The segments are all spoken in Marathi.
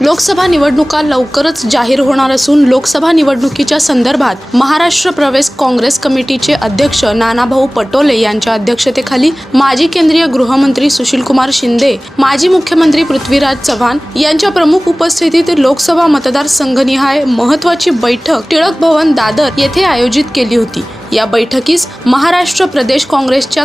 लोकसभा निवडणुका लवकरच जाहीर होणार असून लोकसभा निवडणुकीच्या संदर्भात महाराष्ट्र प्रवेश काँग्रेस कमिटीचे अध्यक्ष नानाभाऊ पटोले यांच्या अध्यक्षतेखाली माजी केंद्रीय गृहमंत्री सुशीलकुमार शिंदे माजी मुख्यमंत्री पृथ्वीराज चव्हाण यांच्या प्रमुख उपस्थितीत लोकसभा मतदारसंघनिहाय महत्वाची बैठक टिळक भवन दादर येथे आयोजित केली होती. या बैठकीस महाराष्ट्र प्रदेश काँग्रेसच्या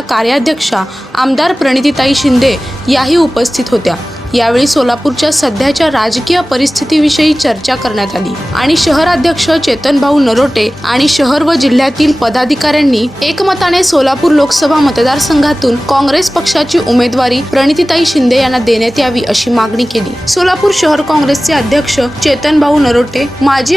कार्याध्यक्षा आमदार प्रणितीताई शिंदे याही उपस्थित होत्या. यावेळी सोलापूरच्या सध्याच्या राजकीय परिस्थितीविषयी चर्चा करण्यात आली. आणि शहराध्यक्ष चेतनभाऊ नरोटे आणि शहर व जिल्ह्यातील पदाधिकाऱ्यांनी एकमताने सोलापूर लोकसभा मतदारसंघातून काँग्रेस पक्षाची उमेदवारी प्रणितीताई शिंदे यांना देण्यात यावी अशी मागणी केली. सोलापूर शहर काँग्रेसचे अध्यक्ष चेतनभाऊ नरोटे माजी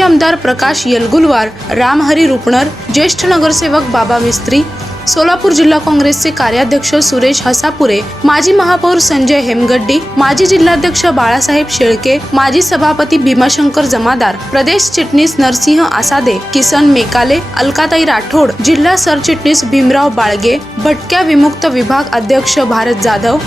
आमदार प्रकाश येलगुलवार रामहरी रुपणर ज्येष्ठ नगरसेवक बाबा मिस्त्री सोलापूर जिल्हा काँग्रेसचे कार्याध्यक्ष सुरेश हसापुरे माजी महापौर संजय हेमगड्डी माजी जिल्हाध्यक्ष बाळासाहेब शेळके माजी सभापती भीमाशंकर जमादार प्रदेश चिटणीस नरसिंह आसादे किसन मेकाले अलकाताई राठोड जिल्हा सरचिटणीस भीमराव बाळगे भटक्या विमुक्त विभाग अध्यक्ष भारत जाधव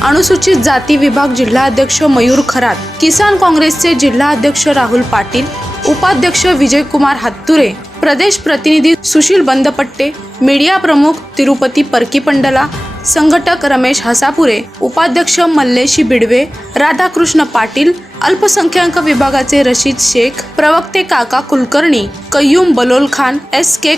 अनुसूचित जाती विभाग जिल्हाध्यक्ष मयूर खरात किसान काँग्रेसचे जिल्हाध्यक्ष राहुल पाटील उपाध्यक्ष विजयकुमार हत्तुरे प्रदेश प्रतिनिधी सुशील बंदपट्टे मीडिया प्रमुख तिरुपती परकीपंडला संघटक रमेश हसापुरे उपाध्यक्ष मल्लेशी बिडवे राधाकृष्ण पाटील अल्पसंख्याक विभागाचे रशीद शेख प्रवक्ते काका कुलकर्णी कय्यूम बलोल खान एस के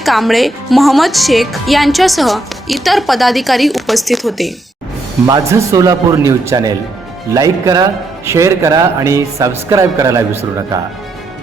कांबळे महमद शेख यांच्यासह इतर पदाधिकारी उपस्थित होते. माझं सोलापूर न्यूज चॅनेल लाईक करा शेअर करा आणि सबस्क्राईब करायला विसरू नका.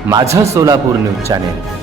माझं सोलापूर न्यूज चॅनेल.